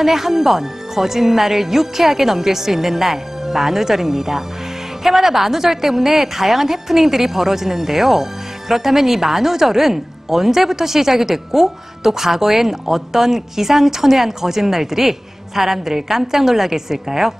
1년에 한 번 거짓말을 유쾌하게 넘길 수 있는 날, 만우절입니다. 해마다 만우절 때문에 다양한 해프닝들이 벌어지는데요. 그렇다면 이 만우절은 언제부터 시작이 됐고 또 과거엔 어떤 기상천외한 거짓말들이 사람들을 깜짝 놀라게 했을까요?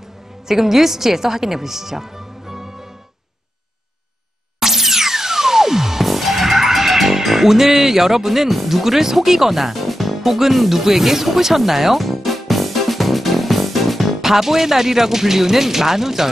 지금 뉴스지에서 확인해 보시죠. 오늘 여러분은 누구를 속이거나 혹은 누구에게 속으셨나요? 바보의 날이라고 불리우는 만우절.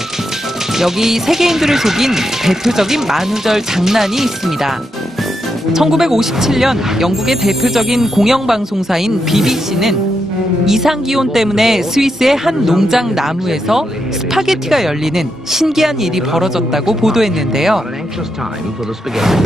여기 세계인들을 속인 대표적인 만우절 장난이 있습니다. 1957년 영국의 대표적인 공영방송사인 BBC는 이상기온 때문에 스위스의 한 농장 나무에서 스파게티가 열리는 신기한 일이 벌어졌다고 보도했는데요.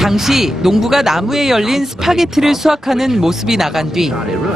당시 농부가 나무에 열린 스파게티를 수확하는 모습이 나간 뒤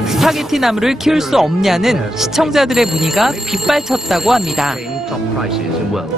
스파게티 나무를 키울 수 없냐는 시청자들의 문의가 빗발쳤다고 합니다.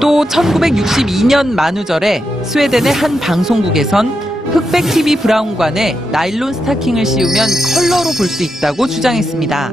또 1962년 만우절에 스웨덴의 한 방송국에선 흑백 TV 브라운관에 나일론 스타킹을 씌우면 컬러로 볼 수 있다고 주장했습니다.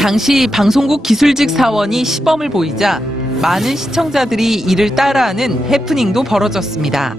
당시 방송국 기술직 사원이 시범을 보이자 많은 시청자들이 이를 따라하는 해프닝도 벌어졌습니다.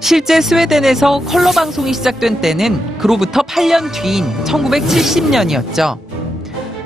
실제 스웨덴에서 컬러 방송이 시작된 때는 그로부터 8년 뒤인 1970년이었죠.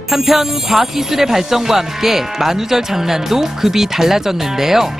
한편 과학기술의 발전과 함께 만우절 장난도 급이 달라졌는데요.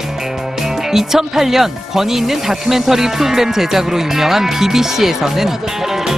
2008년 권위 있는 다큐멘터리 프로그램 제작으로 유명한 BBC에서는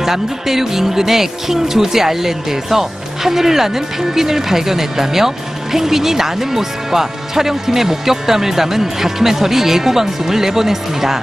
남극 대륙 인근의 킹 조지 아일랜드에서 하늘을 나는 펭귄을 발견했다며 펭귄이 나는 모습과 촬영팀의 목격담을 담은 다큐멘터리 예고 방송을 내보냈습니다.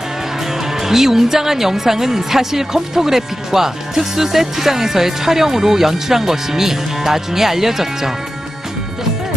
이 웅장한 영상은 사실 컴퓨터 그래픽과 특수 세트장에서의 촬영으로 연출한 것임이 나중에 알려졌죠.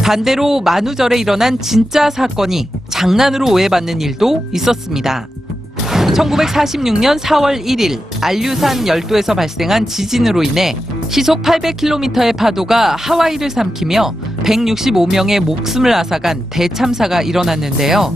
반대로 만우절에 일어난 진짜 사건이 장난으로 오해받는 일도 있었습니다. 1946년 4월 1일 알류산 열도에서 발생한 지진으로 인해 시속 800km의 파도가 하와이를 삼키며 165명의 목숨을 앗아간 대참사가 일어났는데요.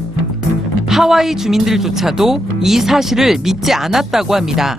하와이 주민들조차도 이 사실을 믿지 않았다고 합니다.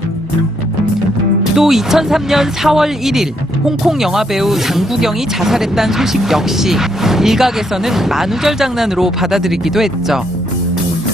또 2003년 4월 1일 홍콩 영화 배우 장국영이 자살했다는 소식 역시 일각에서는 만우절 장난으로 받아들이기도 했죠.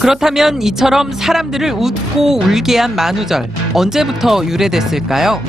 그렇다면 이처럼 사람들을 웃고 울게 한 만우절 언제부터 유래됐을까요?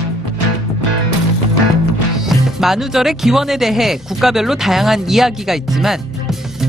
만우절의 기원에 대해 국가별로 다양한 이야기가 있지만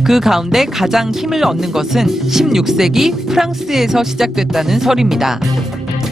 그 가운데 가장 힘을 얻는 것은 16세기 프랑스에서 시작됐다는 설입니다.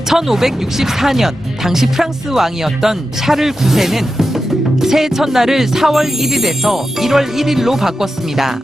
1564년 당시 프랑스 왕이었던 샤를 9세는 새해 첫날을 4월 1일에서 1월 1일로 바꿨습니다.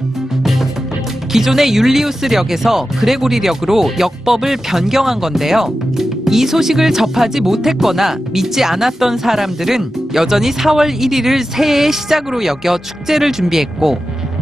기존의 율리우스력에서 그레고리력으로 역법을 변경한 건데요. 이 소식을 접하지 못했거나 믿지 않았던 사람들은 여전히 4월 1일을 새해의 시작으로 여겨 축제를 준비했고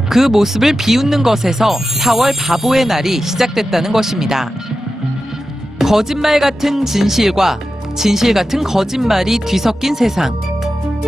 그 모습을 비웃는 것에서 4월 바보의 날이 시작됐다는 것입니다. 거짓말 같은 진실과 진실 같은 거짓말이 뒤섞인 세상.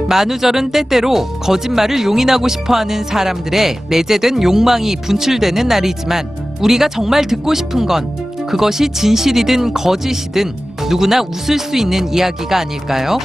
만우절은 때때로 거짓말을 용인하고 싶어 하는 사람들의 내재된 욕망이 분출되는 날이지만 우리가 정말 듣고 싶은 건 그것이 진실이든 거짓이든 누구나 웃을 수 있는 이야기가 아닐까요?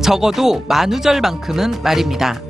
적어도 만우절만큼은 말입니다.